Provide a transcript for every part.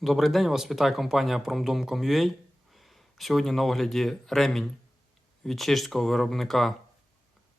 Добрий день, вас вітає компанія Promdom.com.ua. Сьогодні на огляді ремінь від чеського виробника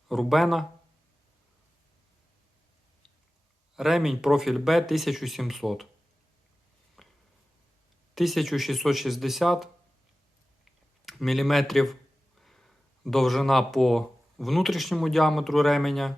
Rubena. Ремінь профіль B 1700. 1660 мм довжина по внутрішньому діаметру ременя.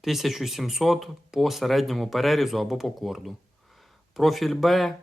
1700 по середньому перерізу або по корду. Профіль B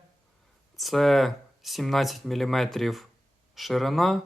це 17 мм ширина,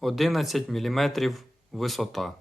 11 мм висота.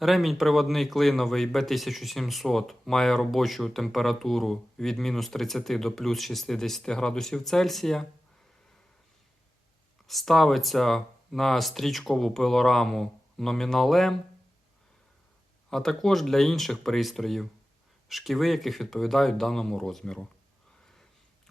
Ремінь приводний клиновий B1700 має робочу температуру від мінус 30 до плюс 60 градусів Цельсія. Ставиться на стрічкову пилораму номінал М, а також для інших пристроїв шківи яких відповідають даному розміру.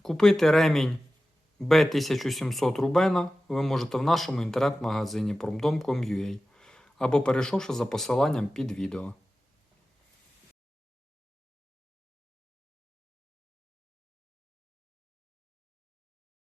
Купити ремінь B1700 Рубена ви можете в нашому інтернет-магазині promdom.com.ua або перейшовши за посиланням під відео.